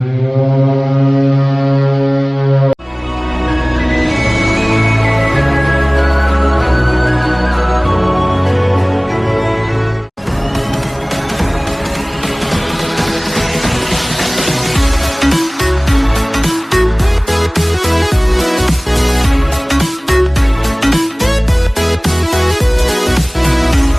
พ่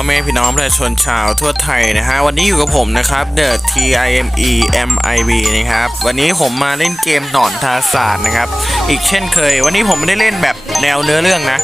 อแม่พี่น้องประชาชนชาวทั่วไทยนะฮะ วันนี้อยู่กับผมนะครับ The T I M E M I B นะครับ วันนี้ผมมาเล่นเกมหนอนทาสานนะครับ อีกเช่นเคย วันนี้ผมไม่ได้เล่นแบบแนวเนื้อเรื่องนะ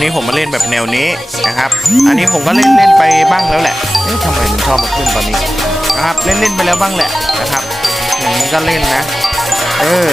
นี่ผมมาเล่นแบบแนวนี้นะครับ อันนี้ผมก็เล่นเล่นไปบ้างแล้วแหละเอ๊ะทำไมมันชอบมาขึ้นตอนนี้นะครับ เล่นเล่นไปแล้วบ้างแหละนะครับ อย่างนี้ก็เล่นนะ เออ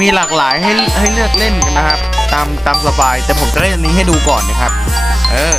มีหลากหลายให้ให้เลือกเล่นนะครับ ตามตามสบาย แต่ผมจะเล่นอันนี้ให้ดูก่อนนะครับ เออ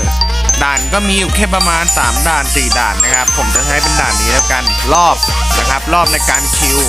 ด่านก็มีอยู่แค่ประมาณ 3 ด่าน 4 ด่านนะครับ ผมจะใช้เป็นด่านนี้แล้วกันรอบนะครับ รอบในการคิว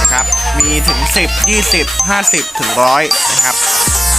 นะครับ มีถึง 10 20 50 ถึง 100 นะครับ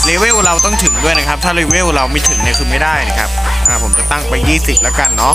เลเวลเราต้องถึงด้วยนะครับ ถ้าเลเวลเราไม่ถึงเนี่ยคือไม่ได้นะครับอ่าผมจะตั้งไป 20 แล้วกันเนาะ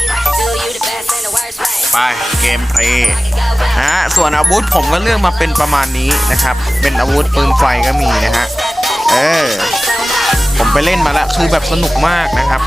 ไปเกมเพลย์ฮะส่วนอาวุธผมก็เลือกมาเป็นประมาณนี้นะครับ เป็นอาวุธปืนไฟก็มีนะฮะเออผมไปเล่นมาแล้วคือแบบสนุกมากนะครับ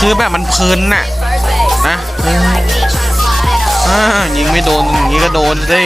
คือแบบมันเพลินน่ะนะยิงไม่โดนอย่างนี้ก็โดนสิ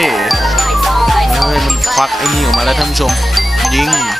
เฮ้ยมันควักไอ้นี่ออกมาแล้วท่านผู้ชม ยิงอะ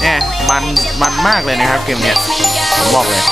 เนี่ยมันมันมากเลยนะครับเกมเนี้ยผมบอกเลย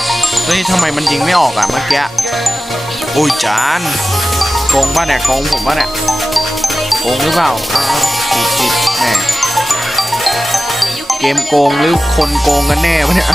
เฮ้ยทำไมมันยิงไม่ออกอะเมื่อกี้อุ้ยจานโกงป่ะเนี่ยโกงผมป่ะเนี่ยโกงหรือเปล่าอ้าวผิดผิดแหม เกมโกงหรือคนโกงกันแน่วะเนี่ย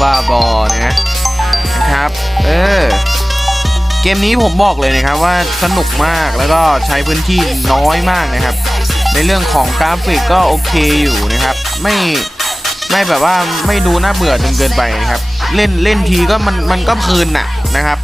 บ้าบอนะนะครับ เออ เกมนี้ผมบอกเลยนะครับว่าสนุกมากแล้วก็ใช้พื้นที่น้อยมากนะครับ ในเรื่องของกราฟิกก็โอเคอยู่นะครับ ไม่ไม่แบบว่าไม่ดูน่าเบื่อจนเกินไปนะครับ เล่นเล่นทีก็มันมันก็เพลินน่ะนะครับ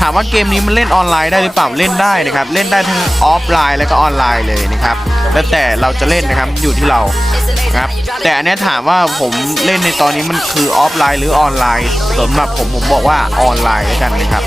ถามว่าเกมนี้มันเล่นออนไลน์ได้หรือเปล่าเล่นได้นะครับ เล่นได้ทั้งออฟไลน์แล้วก็ออนไลน์เลยนะครับ แล้วแต่เราจะเล่นนะครับอยู่ที่เรา ครับ แต่อันนี้ถามว่าผมเล่นในตอนนี้มันคือออฟไลน์หรือออนไลน์สำหรับผมผมบอกว่าออนไลน์แล้วกันนะครับ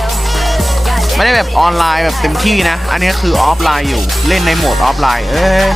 ไม่ได้แบบออนไลน์แบบเต็มที่นะ อันนี้คือออฟไลน์อยู่เล่นในโหมดออฟไลน์ เอ้ย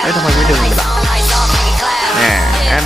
เอ้ยทำไมไม่ดึงล่ะแน่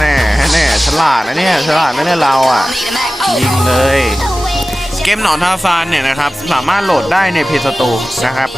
แน่แน่ฉลาดนะเนี่ยฉลาดนะเนี่ยเราอะยิงเลยเกมหนอนทาซานเนี่ยนะครับ สามารถโหลดได้ในเพจสตูนะครับ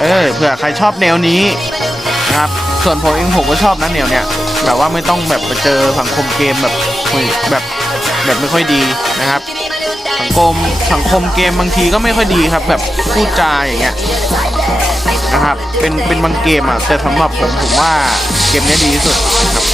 เออเผื่อใครชอบแนวนี้นะครับ ส่วนผมเองผมก็ชอบนะแนวเนี้ย แบบว่าไม่ต้องแบบไปเจอสังคมเกมแบบแบบแบบไม่ค่อยดีนะครับ สังคมสังคมเกมบางทีก็ไม่ค่อยดีครับ แบบพูดจาอย่างเงี้ยนะครับเป็นเป็นบางเกมอะแต่สำหรับผมผมว่าเกมนี้ดีที่สุดครับ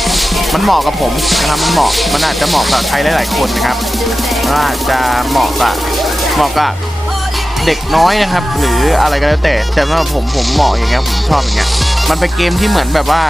มันเหมาะกับผมนะครับมันเหมาะมันอาจจะเหมาะกับใครหลายๆคนนะครับมันอาจจะเหมาะกับเหมาะกับเด็กน้อยนะครับ หรืออะไรก็แล้วแต่แต่สำหรับผมผมเหมาะอย่างเงี้ยผมชอบอย่างเงี้ยมันเป็นเกมที่เหมือนแบบว่า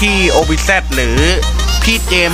พี่โอบิเซหรือพี่เจม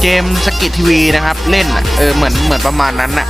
เจมสกิททีวีนะครับ เล่นเออเหมือนเหมือนประมาณนั้นน่ะ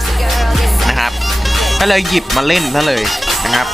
นะครับ ก็เลยหยิบมาเล่นซะเลยนะครับ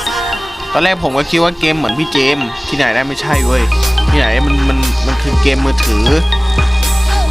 ตอนแรกผมก็คิดว่าเกมเหมือนพี่เจมที่ไหนได้ไม่ใช่เว้ยที่ไหนมันมันมันคือเกมมือถือ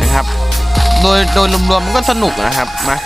นะครับ โดยโดยรวมๆมันก็สนุกนะครับมา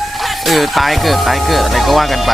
เออตายเกิดตายเกิดอะไรก็ว่ากันไป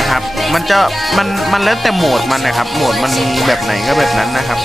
นะครับ มันจะมันมันแล้วแต่โหมดมันนะครับ โหมดมันมีแบบไหนก็แบบนั้นนะครับ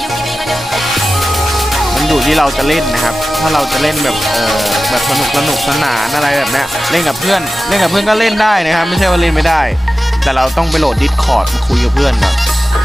อยู่ที่เราจะเล่นนะครับ ถ้าเราจะเล่นแบบเออแบบสนุกสนุกสนานอะไรแบบเนี้ยเล่นกับเพื่อนเล่นกับเพื่อนก็เล่นได้นะครับ ไม่ใช่ว่าเล่นไม่ได้ แต่เราต้องไปโหลด Discord มาคุยกับเพื่อนก่อน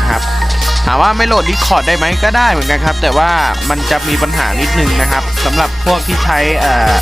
นะครับถามว่าไม่โหลด Discord ได้ไหมก็ได้เหมือนกันครับ แต่ว่ามันจะมีปัญหานิดนึงนะครับสำหรับพวกที่ใช้เออ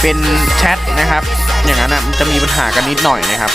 เป็นแชทนะครับ อย่างนั้นอะมันจะมีปัญหากันนิดหน่อยนะครับ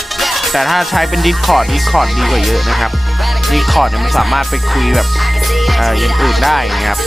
แต่ถ้าใช้เป็น Discord Discord ดีกว่าเยอะนะครับ Discord เนี่ยมันสามารถไปคุยแบบอออย่างอื่นได้นะครับ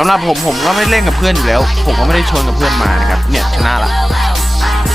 สำหรับผมผมก็ไม่เล่นกับเพื่อนอยู่แล้ว ผมก็ไม่ได้ชวนกับเพื่อนมานะครับ เนี่ยชนะละ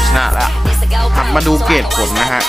ชนะละหักมาดูเกรดผลนะฮะ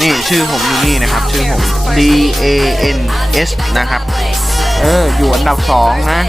นี่ชื่อผมอยู่นี่นะครับ ชื่อผม D A N S นะครับ เออ อยู่อันดับ 2 นะ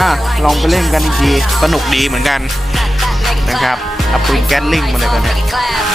อะ ลองไปเล่นกันอีกทีสนุกดีเหมือนกันนะครับเอาปืนแก๊สลิงมาเลยกันเนี่ย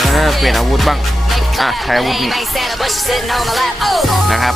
เออเปลี่ยนอาวุธบ้าง อะใช้อาวุธนี่นะครับ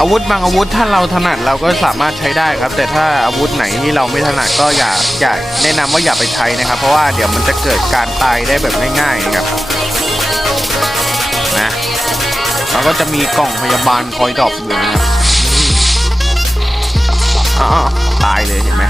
อาวุธบางอาวุธถ้าเราถนัดเราก็สามารถใช้ได้ครับ แต่ถ้าอาวุธไหนที่เราไม่ถนัดก็อย่าอย่าแนะนำว่าอย่าไปใช้นะครับ เพราะว่าเดี๋ยวมันจะเกิดการตายได้แบบง่ายๆนะครับนะแล้วก็จะมีกล่องพยาบาลคอยดรอปอยู่นะครับอ๋อตายเลยเห็นไหม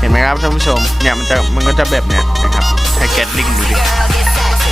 เห็นไหมครับท่านผู้ชมเนี่ยมันจะมันก็จะแบบเนี้ยนะครับใช้แก๊สลิงดูดิ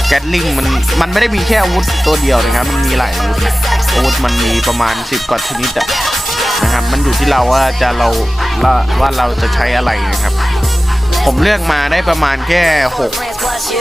แก๊สลิงมันมันไม่ได้มีแค่อาวุธตัวเดียวนะครับ มันมีหลายอาวุธนะอาวุธมันมีประมาณ 10กว่าชนิดอะนะครับ มันอยู่ที่เราว่าจะเราว่าเราจะใช้อะไรนะครับ ผมเลือกมาได้ประมาณแค่หก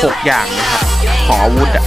หกอย่างนะครับของอาวุธอะ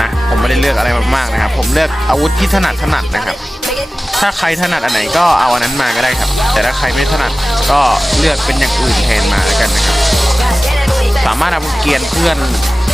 นะผมไม่ได้เลือกอะไรมากๆนะครับ ผมเลือกอาวุธที่ถนัดถนัดนะครับ ถ้าใครถนัดอันไหนก็เอาอันนั้นมาก็ได้ครับ แต่ถ้าใครไม่ถนัดก็เลือกเป็นอย่างอื่นแทนมาแล้วกันนะครับ สามารถเอาเกียนเพื่อน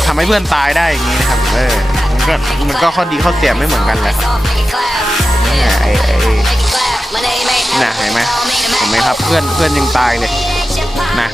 ทำให้เพื่อนตายได้อย่างนี้นะครับ เออ มันก็มันก็ข้อดีข้อเสียไม่เหมือนกันแหละครับเนี่ยไอ้ไอ้น่ะเห็นไหมเห็นไหมครับเพื่อนเพื่อนยังตายเลยนะ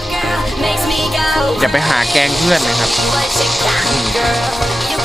อย่าไปหาแกงเพื่อนนะครับ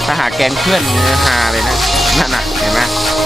ถ้าหาแกงเพื่อนเนี่ยหาเลยนะนั่นน่ะเห็นไหม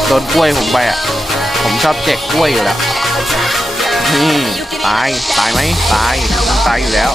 โดนกล้วยผมไปอะ ผมชอบแจกกล้วยอยู่แล้วนี่ตายตายไหมตายต้องตายอยู่แล้ว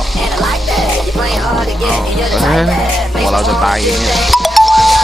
เออหัวเราจะตายเองเนี่ย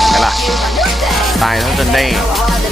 ไงล่ะ ตายแล้วจนได้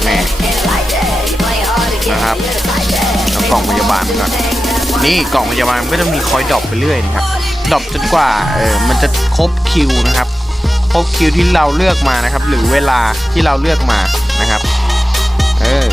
แหม่นะครับเอากล่องพยาบาลก่อนนี่กล่องพยาบาลมันก็จะมีคอยดรอปไปเรื่อยนะครับดรอปจนกว่าเออมันจะครบคิวนะครับครบคิวที่เราเลือกมานะครับ หรือเวลาที่เราเลือกมานะครับ เออ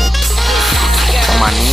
ประมาณนี้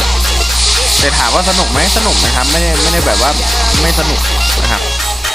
แต่ถามว่าสนุกไหมสนุกนะครับ ไม่ได้ไม่ได้แบบว่าไม่สนุกนะครับ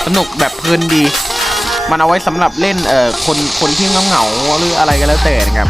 สนุกแบบเพลินดี มันเอาไว้สำหรับเล่นเอ่อคนคนที่เหงาๆหรืออะไรก็แล้วแต่นะครับ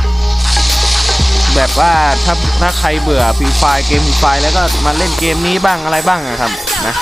แบบว่าถ้าถ้าใครเบื่อฟรีไฟเกมฟรีไฟแล้วก็มาเล่นเกมนี้บ้างอะไรบ้างนะครับนะ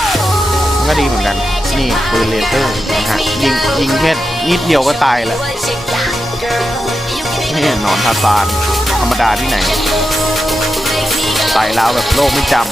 มันก็ดีเหมือนกัน นี่ปืนเลเซอร์นะฮะยิงยิงแค่นิดเดียวก็ตายแล้วนี่หนอนทาซานธรรมดาที่ไหนตายแล้วแบบโลกไม่จำ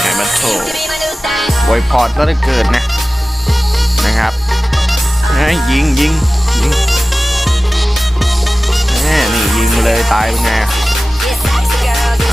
ไหนมันโถ ไวยพอดก็ได้เกิดนะนะครับยิงยิงยิงแน่นี่ยิงมาเลยตายเป็นไง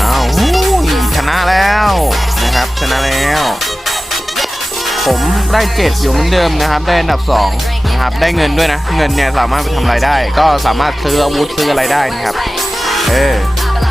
อ้าวชนะแล้วนะครับชนะแล้ว ผมได้เจ็ดอยู่เหมือนเดิมนะครับ ได้อันดับสองนะครับได้เงินด้วยนะ เงินเนี่ยสามารถไปทำอะไรได้ ก็สามารถซื้ออาวุธซื้ออะไรได้นะครับ เออ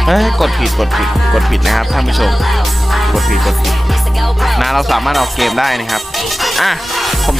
เฮ้ยกดผิดกดผิดกดผิดนะครับท่านผู้ชมกดผิดกดผิด นะเราสามารถออกเกมได้นะครับ อะ ผม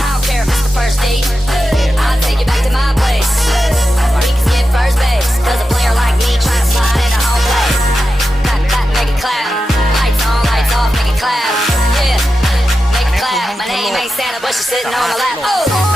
My name ain't Santa, but